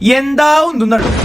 എന്താ ഒന്നും നടക്കും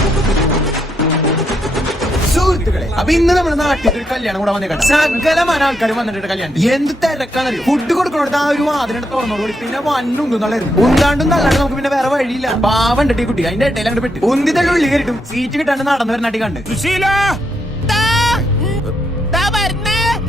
സുഹൃത്തുക്കളെ അപ്പൊ ഇന്ന് നമ്മുടെ നാട്ടിൽ ഒരു കല്യാണം കൂടെ വന്നേക്കട്ടെ സകലമാന ആൾക്കാർ വന്നിട്ട് കല്യാണം എന്ത് തിരക്കാന്നറിയോ ഫുഡ് കൊടുക്കണോടത്ത് ആ ഒരു വാതിലിന്റെ തുറന്നോളൂ. പിന്നെ വണ്ണുണ്ട് എന്നുള്ളത് ഉന്താണ്ടും നല്ലാണ്ട് നമുക്ക് പിന്നെ വേറെ വഴിയില്ല. പാവം ഈ കുട്ടി. അതിന്റെ ഇടയിലാണ്ട് പെട്ടി പെട്ട്. ഉന്തി തള്ളി ഉള്ളി കയറിട്ടും സീറ്റ് കിട്ടാണ്ട് നടന്നു വരണാട്ടി കണ്ട്.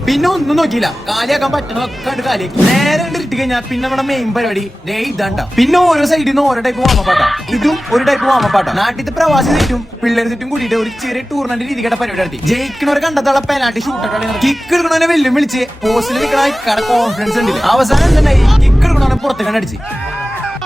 പിന്നെ ഒന്നും നോക്കിയില്ല. കാലിയാക്കാൻ പറ്റണതൊക്കെ കണ്ട് കാലിയാക്കി. നേരെ ഇട്ട് കഴിഞ്ഞാൽ പിന്നെ നമ്മുടെ മെയിൻ പരിപാടി. ദേ ഇതാണ്ട. പിന്നെ ഓരോ സൈഡിൽ നിന്ന് ഓരോ ടൈപ്പ് വാമപ്പാട്ട ഇതും ഒരു ടൈപ്പ് വാമപ്പാട്ട നാട്ടിലത്തെ പ്രവാസി സെറ്റും പിള്ളേർ സെറ്റും കൂടിയിട്ട് ഒരു ചെറിയ ടൂർണമെന്റ് രീതിയുടെ പരിപാടി നടത്തി. ജയിക്കണവരെ കണ്ടത്തോളം പെനാട്ടി ഷൂട്ട് കിക്ക് എടുക്കണവനെ വെല്ലും വിളിച്ച് പോസ്റ്റിൽ നിൽക്കണ ഇക്കാടെ കോൺഫിഡൻസ് ഉണ്ട് അവസാനം എന്തായി കിക്ക് എടുക്കണവനെ പുറത്ത് കണ്ടടിച്ച്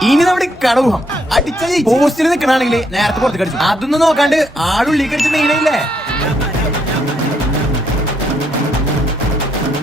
ഇനി നമ്മുടെ കടവുഹം അടിച്ച പോസ്റ്റിൽ നിൽക്കണാണെങ്കിൽ നേരത്തെ പുറത്ത് കടിച്ചു അതൊന്നും നോക്കാണ്ട് ആളുള്ളിൽ കടിച്ച്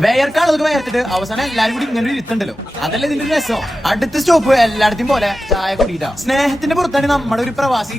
മെയിനില്ലേ അതൊക്കെ വേർത്തിട്ട് അവസാനം എല്ലാരും കൂടി ഇങ്ങനെ ഒരു ഇരുത്തുണ്ടല്ലോ. അതല്ലേ ഇതിന്റെ ഒരു രസം? അടുത്ത സ്റ്റോപ്പ് എല്ലായിടത്തും പോലെ ചായ കുടിയിട്ട. സ്നേഹത്തിന്റെ പുറത്താണ് നമ്മുടെ ഒരു പ്രവാസി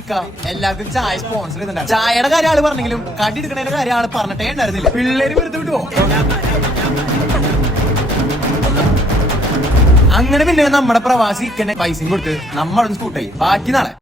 എല്ലാവർക്കും ചായ സ്പോൺസർ ചെയ്തിട്ടുണ്ടാവും ചായയുടെ കാര്യം ആൾ പറഞ്ഞെങ്കിലും കടി എടുക്കണേന്റെ കാര്യം ആൾ പറഞ്ഞിട്ടേ ഉണ്ടായിരുന്നില്ല. പിള്ളേര് വെറുതെ വിട്ടുവോ അങ്ങനെ പിന്നെ നമ്മുടെ പ്രവാസി ഇക്കന്നെ പൈസയും കൊടുത്ത് നമ്മളൊന്ന് സ്കൂട്ടായി ബാക്കി നാളെ.